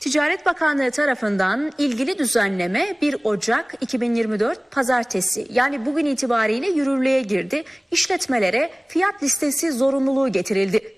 Ticaret Bakanlığı tarafından ilgili düzenleme 1 Ocak 2024 pazartesi yani bugün itibariyle yürürlüğe girdi. İşletmelere fiyat listesi zorunluluğu getirildi.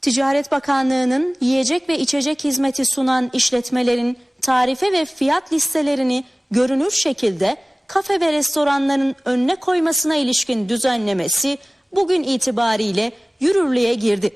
Ticaret Bakanlığı'nın yiyecek ve içecek hizmeti sunan işletmelerin tarife ve fiyat listelerini görünür şekilde kafe ve restoranların önüne koymasına ilişkin düzenlemesi bugün itibariyle yürürlüğe girdi.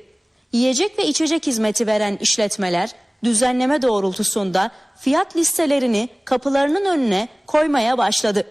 Yiyecek ve içecek hizmeti veren işletmeler düzenleme doğrultusunda fiyat listelerini kapılarının önüne koymaya başladı.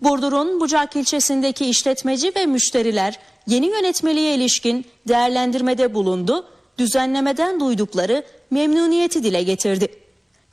Burdur'un Bucak ilçesindeki işletmeci ve müşteriler yeni yönetmeliğe ilişkin değerlendirmede bulundu, düzenlemeden duydukları memnuniyeti dile getirdi.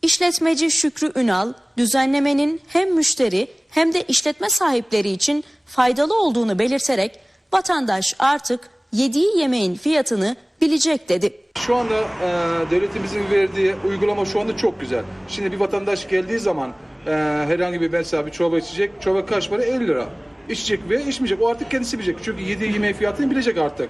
İşletmeci Şükrü Ünal, düzenlemenin hem müşteri hem de işletme sahipleri için faydalı olduğunu belirterek vatandaş artık yediği yemeğin fiyatını bilecek dedi. Şu anda e, devletimizin verdiği uygulama şu anda çok güzel. Şimdi bir vatandaş geldiği zaman e, herhangi bir mesela bir çorba içecek. Çorba kaç para? 50 lira. İçecek ve içmeyecek. O artık kendisi bilecek. Çünkü yediği yemeğin fiyatını bilecek artık.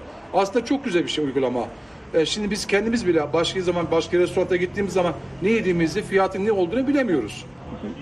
Aslında çok güzel bir şey uygulama. E, şimdi biz kendimiz bile başka zaman başka restoranta gittiğimiz zaman ne yediğimizi, fiyatın ne olduğunu bilemiyoruz.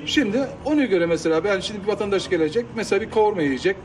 Şimdi ona göre mesela ben şimdi bir vatandaş gelecek. Mesela bir kavurma yiyecek.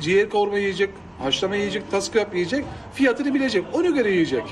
Ciğer kavurma yiyecek. Haşlama yiyecek. Tas kebap yiyecek. Fiyatını bilecek. Ona göre yiyecek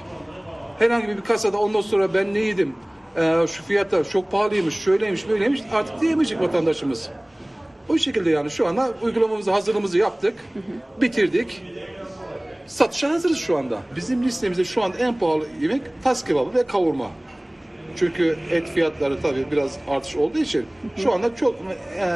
herhangi bir kasada ondan sonra ben ne yedim, ee, şu fiyata çok pahalıymış, şöyleymiş, böyleymiş artık diyemeyecek vatandaşımız. O şekilde yani şu anda uygulamamızı, hazırlığımızı yaptık, bitirdik. Satışa hazırız şu anda. Bizim listemizde şu anda en pahalı yemek tas kebabı ve kavurma. Çünkü et fiyatları tabii biraz artış olduğu için şu anda çok eee,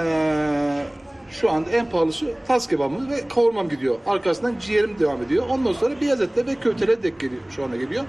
şu anda en pahalısı tas kebabımız ve kavurmam gidiyor. Arkasından ciğerim devam ediyor. Ondan sonra beyaz etle ve köfteler de geliyor, şu anda geliyor.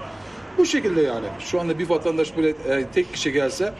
Bu şekilde yani. Şu anda bir vatandaş böyle e, tek kişi gelse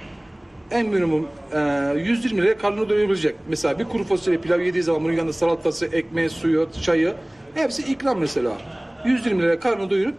en minimum e, 120 liraya karnını doyurabilecek. Mesela bir kuru fasulye pilav yediği zaman bunun yanında salatası, ekmeği, suyu, çayı hepsi ikram mesela. 120 liraya karnını doyurup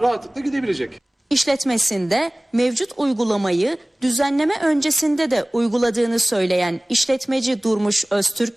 rahatlıkla gidebilecek. İşletmesinde mevcut uygulamayı düzenleme öncesinde de uyguladığını söyleyen işletmeci Durmuş Öztürk,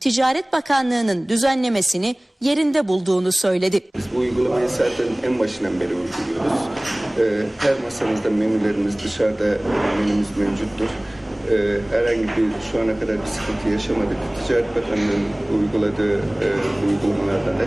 Ticaret Bakanlığı'nın düzenlemesini yerinde bulduğunu söyledi. Biz bu uygulamayı zaten en başından beri uyguluyoruz. Ee, her masamızda menülerimiz dışarıda menümüz mevcuttur. Ee, herhangi bir şu ana kadar bir sıkıntı yaşamadık. Ticaret Bakanlığı'nın uyguladığı e, uygulamalardan da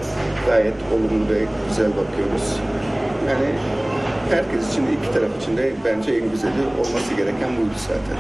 gayet olumlu ve güzel bakıyoruz. Yani herkes için de iki taraf için de bence en güzeli olması gereken buydu zaten.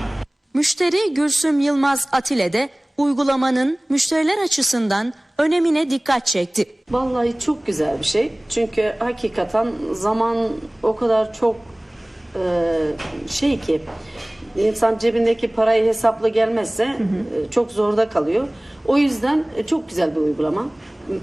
Müşteri Gülsüm Yılmaz Atile de uygulamanın müşteriler açısından önemine dikkat çekti. Vallahi çok güzel bir şey. Çünkü hakikaten zaman o kadar çok e, şey ki insan cebindeki parayı hesapla gelmezse e, çok zorda kalıyor. O yüzden e, çok güzel bir uygulama.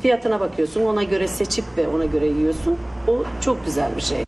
Fiyatına bakıyorsun, ona göre seçip ve ona göre yiyorsun. O çok güzel bir şey.